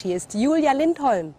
Hier ist Julia Lindholm.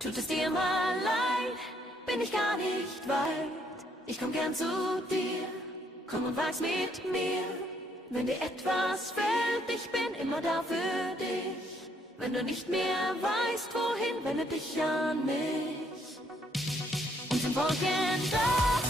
Tut es dir mal leid, bin ich gar nicht weit. Ich komm gern zu dir, komm und wag's mit mir. Wenn dir etwas fällt, ich bin immer da für dich. Wenn du nicht mehr weißt, wohin, wende dich an mich. Und sind Wolken da,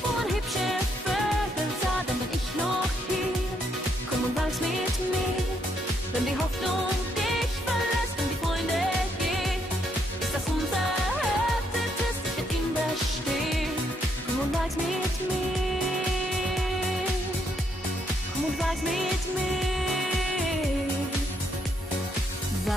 wo man hübsche Vögel sah, dann bin ich noch hier. Komm und wag's mit mir, wenn die Hoffnung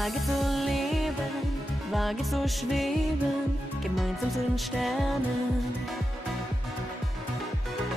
Wage zu leben, wage zu schweben, gemeinsam zu den Sternen.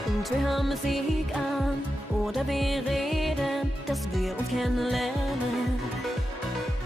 Und wir haben Musik an oder wir reden, dass wir uns kennenlernen.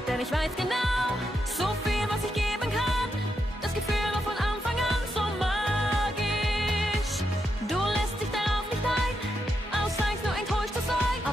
Denn ich weiß genau, so viel,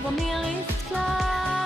Aber mir ist klar,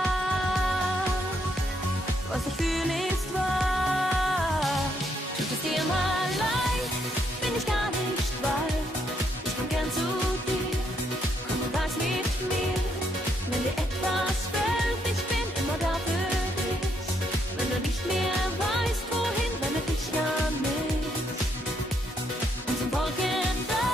was ich fühle ist wahr.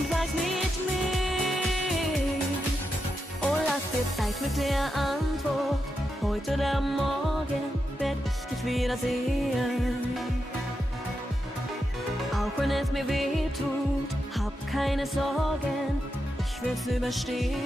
Und wag's mit mir. Oh, lass dir Zeit mit der Antwort. Heute oder morgen werd ich dich wiedersehen. Auch wenn es mir weh tut, hab keine Sorgen, ich will's überstehen.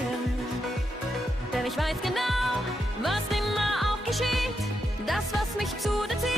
Denn ich weiß genau, was immer auch geschieht. Das, was mich zu dir zieht,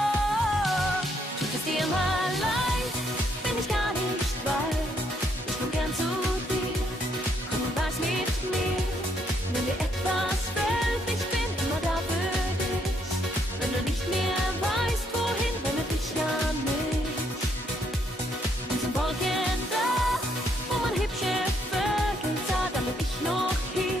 hübsche Vögel sah, dann ich noch hier.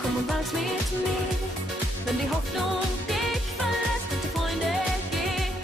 Komm und wag's mit mir. Wenn die Hoffnung dich verlässt und Freunde gehen,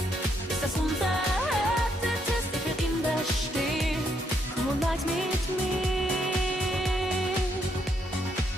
ist das unser Herzenstes, ich will ihn bestehen. Komm und wag's mit mir.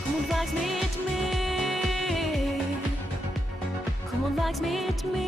Komm und wag's mit mir.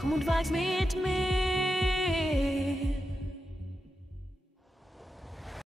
Komm und wag's mit mir.